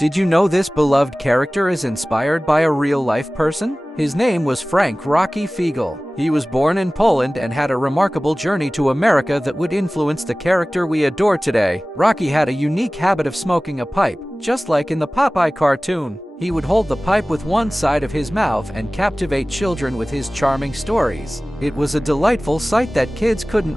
Did you know this beloved character is inspired by a real-life person? His name was Frank Rocky Fiegel. He was born in Poland and had a remarkable journey to America that would influence the character we adore today. Rocky had a unique habit of smoking a pipe, just like in the Popeye cartoon. He would hold the pipe with one side of his mouth and captivate children with his charming stories. It was a delightful sight that kids couldn't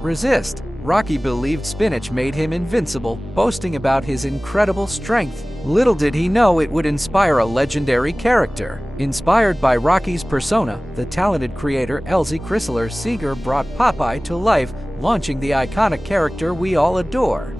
resist. Rocky believed spinach made him invincible, boasting about his incredible strength. Little did he know it would inspire a legendary character. Inspired by Rocky's persona, the talented creator Elzie Crisler Segar brought Popeye to life, launching the iconic character we all adore.